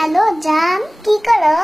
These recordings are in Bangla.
হ্যালো, জান, কি করো?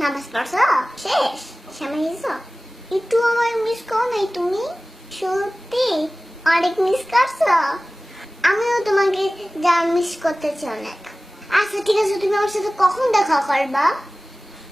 নামাজ পড়ছো? শেষ সামনে এসো একটু আমার মিস করো নাই তুমি? সত্যি? অনেক মিস করছ? আমিও তোমাকে জান মিস করতেছি অনেক। আচ্ছা ঠিক আছে, তুমি আমার সাথে কখন দেখা করবা?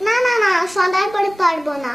না না না, সন্ধ্যার পরে পারব না।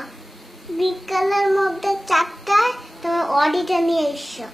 বিকালের মধ্যে চারটায় তোমার অডিটা নিয়ে এসো।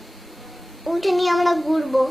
ওটা নিয়ে আমরা ঘুরবো।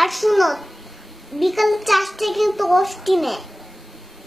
আর শুনো, বিকাল চারটে কিন্তু অষ্টিনে যাও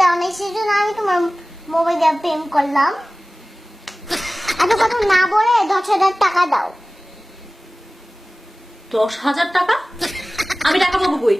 দাও না সেই জন্য আমি তোমার মোবাইল দিয়ে প্রেম করলাম। এত কথা না বলে দশ হাজার টাকা দাও। দশ হাজার টাকা? আমি টাকা পাবো কই?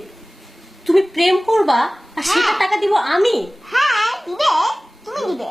তুমি প্রেম করবা আর সেটা টাকা দিব আমি? হ্যাঁ দিবে। তুমি দিবে।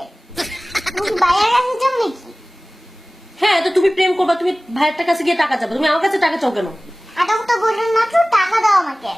তুমি কি বাইরের যাও নাকি? হ্যাঁ তো তুমি প্রেম করবা তুমি ভাইয়ের কাছে গিয়ে টাকা চাবো তুমি আমার কাছে টাকা চাও কেন? এটা তো বললেন না তো টাকা দাও আমাকে।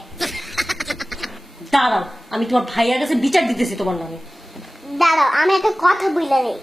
দাঁড়াও আমি তোমার ভাইয়ার কাছে বিচার দিতেছি তোমার নামে। দাঁড়াও আমি একটা কথা বলে নেই।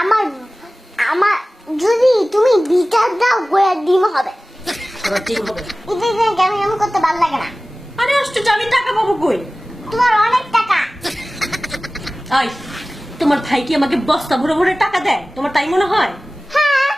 আমার আমার যদি তুমি বিচার দাও গোয়া ডিম হবে। তোমার ঠিক হবে? এটা যে করতে ভালো লাগে না। আরে আশ্চর্য আমি টাকা পাবো কই? তোমার অনেক টাকা। আই তোমার ভাই কি আমাকে বস্তা ভরে ভরে টাকা দেয়? তোমার তাই মনে হয়? হ্যাঁ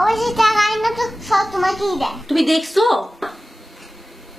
অবশ্যই টাকা আইন তো সব তোমাকেই দেয়। তুমি দেখছ?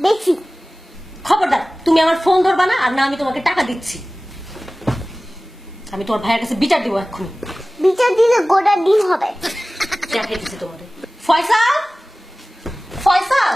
দেখছি। খবরদার তুমি আমার ফোন ধরবা না আর না আমি তোমাকে টাকা দিচ্ছি। আমি তোমার ভাইয়ের কাছে বিচার দিব এক্ষুনি। বিচার দিলে গোটা দিন হবে। দেখাইতেছি তোমাদের। ফয়সাল? ফয়সাল?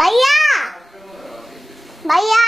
ভাইয়া? ভাইয়া?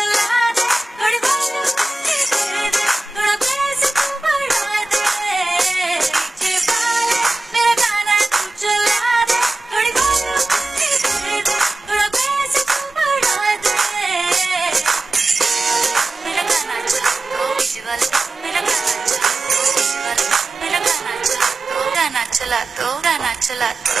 चला तो गाना चला तो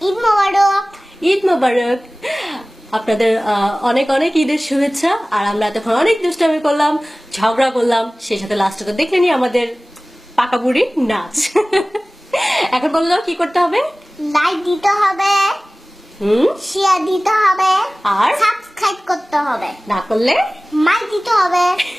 ঈদ মোবারক ঈদ মোবারক আপনাদের আহ, অনেক অনেক ঈদের শুভেচ্ছা আর আমরা এতক্ষণ অনেক দুষ্টামি করলাম ঝগড়া করলাম সেই সাথে লাস্টে তো দেখলেনি আমাদের পাকা বুড়ি নাচ এখন বললো কি করতে হবে লাইক দিতে হবে হুম শেয়ার দিতে হবে আর? সাবস্ক্রাইব করতে হবে না করলে মাইক দিতে হবে